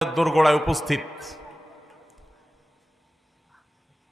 দোরগোড়ায় উপস্থিত।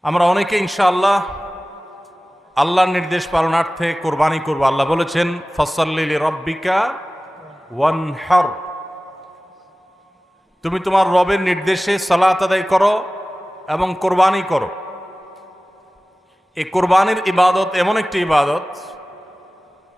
আমরা অনেকে ইনশাআল্লাহ আল্লাহর নির্দেশ পালনার্থে কোরবানি করব। আল্লাহ বলেছেন ফসল্লিল রব্বিকা ওয়ানহার। তুমি তোমার রবের নির্দেশে সালাত আদায় করো এবং কোরবানি করো। এই কোরবানির ইবাদত এমন একটি ইবাদত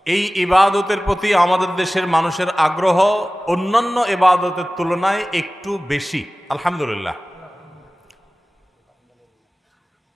এই ইবাদতের প্রতি আমাদের দেশের মানুষের আগ্রহ অন্যান্য ইবাদতের তুলনায় একটু বেশি। আলহামদুলিল্লাহ।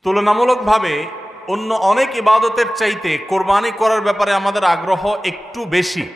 তুলনামূলকভাবে অন্য অনেক ইবাদতের চাইতে কোরবানি করার ব্যাপারে আমাদের আগ্রহ একটু বেশি।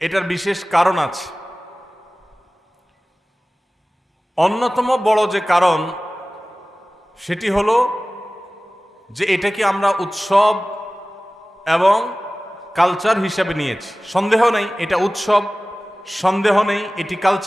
এটার বিশেষ কারণ আছে। অন্যতম বড় যে কারণ, সেটি হলো যে এটাকে আমরা উৎসব এবং কালচার হিসাবে নিয়েছে। সন্দেহ নেই এটা উৎসব। সন্দেহ নেই এটি কালচার